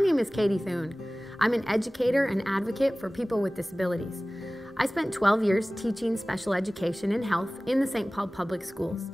name is Katie Thune. I'm an educator and advocate for people with disabilities. I spent 12 years teaching special education and health in the St. Paul Public Schools.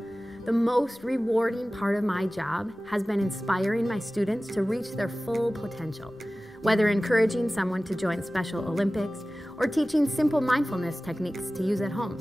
The most rewarding part of my job has been inspiring my students to reach their full potential, whether encouraging someone to join Special Olympics or teaching simple mindfulness techniques to use at home.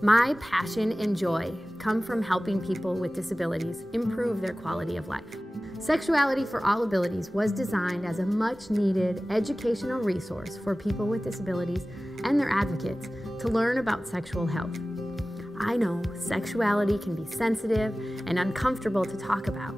My passion and joy come from helping people with disabilities improve their quality of life. Sexuality for All Abilities was designed as a much needed educational resource for people with disabilities and their advocates to learn about sexual health. I know sexuality can be sensitive and uncomfortable to talk about,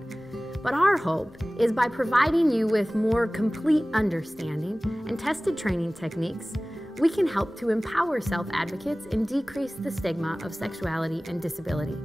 but our hope is by providing you with more complete understanding and tested training techniques, we can help to empower self advocates and decrease the stigma of sexuality and disability.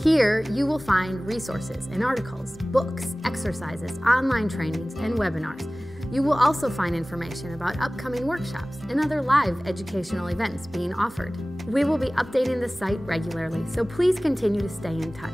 Here, you will find resources and articles, books, exercises, online trainings, and webinars you will also find information about upcoming workshops and other live educational events being offered. We will be updating the site regularly, so please continue to stay in touch.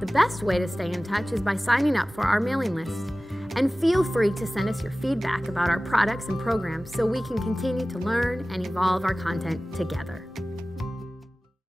The best way to stay in touch is by signing up for our mailing list. And feel free to send us your feedback about our products and programs so we can continue to learn and evolve our content together.